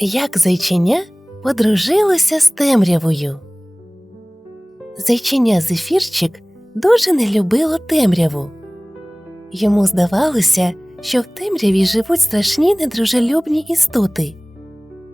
Як зайченя подружилося з темрявою. Зайченя Зефірчик дуже не любило темряву. Йому здавалося, що в темряві живуть страшні недружелюбні істоти.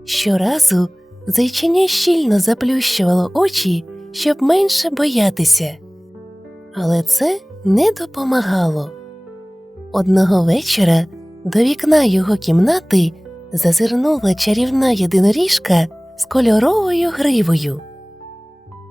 Щоразу зайченя щільно заплющувало очі, щоб менше боятися. Але це не допомагало. Одного вечора до вікна його кімнати зазирнула чарівна єдиноріжка з кольоровою гривою.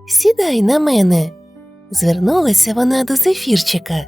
Сідай на мене, звернулася вона до зефірчика.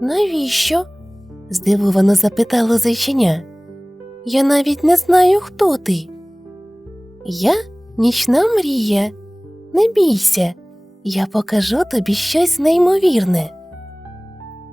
Навіщо? здивовано запитало зайченя. Я навіть не знаю, хто ти. Я нічна мрія. Не бійся, я покажу тобі щось неймовірне.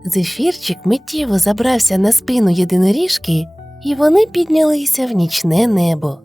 Зефірчик миттєво забрався на спину єдиноріжки, і вони піднялися в нічне небо.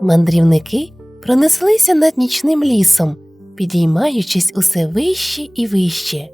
Мандрівники пронеслися над нічним лісом, підіймаючись усе вище і вище.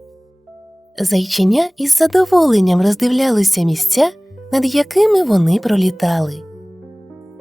Зайченя із задоволенням роздивлялися місця, над якими вони пролітали.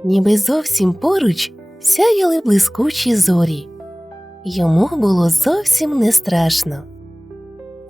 Ніби зовсім поруч сяяли блискучі зорі. Йому було зовсім не страшно.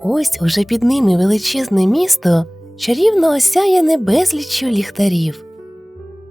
Ось уже під ними величезне місто, чарівно осяяне безліччю ліхтарів.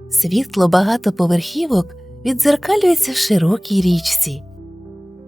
Світло багатоповерхівок віддзеркалюється в широкій річці.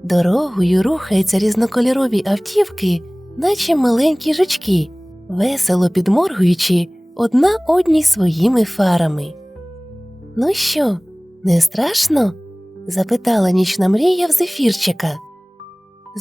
Дорогою рухаються різнокольорові автівки, наче маленькі жучки, весело підморгуючи одна одній своїми фарами. Ну що, не страшно? запитала нічна мрія в зефірчика.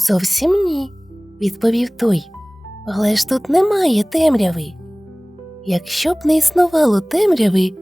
Зовсім ні, відповів той. Але ж тут немає темряви. Якщо б не існувало темряви,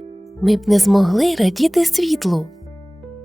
ми б не змогли радіти світлу.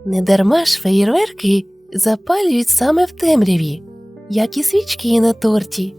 Недарма ж феєрверки запалюють саме в темряві, як і свічки на торті.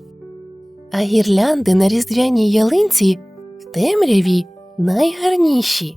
А гірлянди на різдвяній ялинці в темряві найгарніші.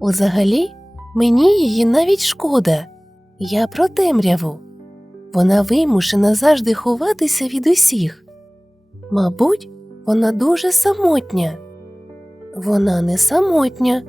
Узагалі, мені її навіть шкода. Я про темряву. Вона вимушена завжди ховатися від усіх. Мабуть, вона дуже самотня. Вона не самотня.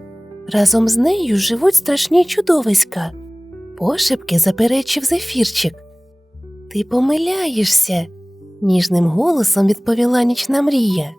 Разом з нею живуть страшні чудовиська. Пошепки заперечив зефірчик. Ти помиляєшся, ніжним голосом відповіла нічна мрія.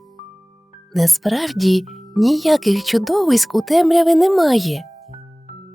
Насправді ніяких чудовиськ у темряві немає.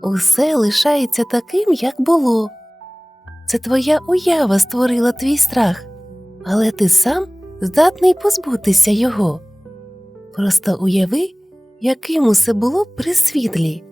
Усе лишається таким, як було. Це твоя уява створила твій страх, але ти сам здатний позбутися його. Просто уяви, яким усе було при світлі.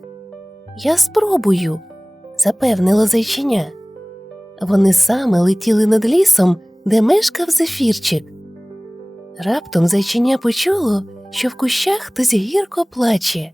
Я спробую, запевнило зайчиня. Вони саме летіли над лісом, де мешкав зефірчик. Раптом зайчиня почуло, що в кущах хтось гірко плаче.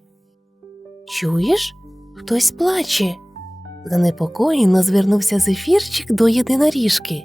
Чуєш, хтось плаче. Занепокоєно звернувся зефірчик до єдиноріжки.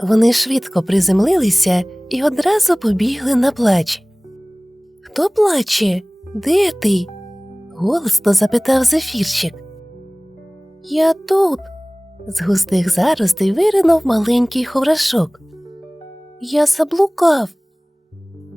Вони швидко приземлилися і одразу побігли на плач. Хто плаче? Де ти? голосно запитав зефірчик. Я тут. З густих заростей виринув маленький ховрашок. Я заблукав.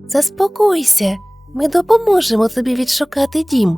Заспокойся, ми допоможемо тобі відшукати дім.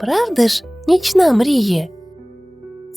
Правда ж, нічна мріє?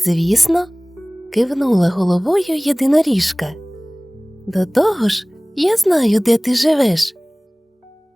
Звісно, кивнула головою єдиноріжка. До того ж, я знаю, де ти живеш.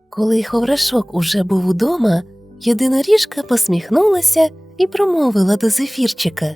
Коли ховрашок уже був удома, єдиноріжка посміхнулася і промовила до зефірчика.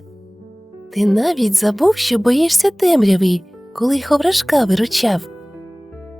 Ти навіть забув, що боїшся темряви, коли ховрашка виручав.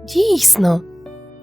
Дійсно,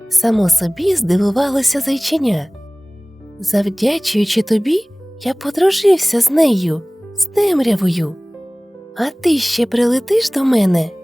само собі здивувалося зайчиня. Завдячуючи тобі, я подружився з нею, з темрявою. А ти ще прилетиш до мене?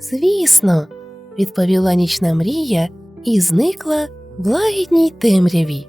Звісно, відповіла нічна мрія і зникла в лагідній темряві.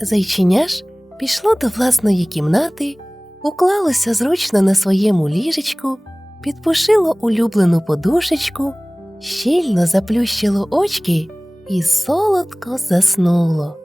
Зайчиня ж пішло до власної кімнати, уклалося зручно на своєму ліжечку, підпушило улюблену подушечку, щільно заплющило очки і солодко заснуло.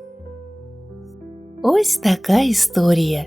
Ось така історія.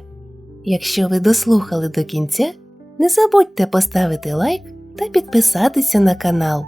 Якщо ви дослухали до кінця, не забудьте поставити лайк та підписатися на канал.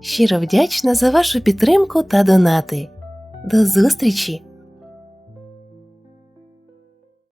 Щиро вдячна за вашу підтримку та донати. До зустрічі!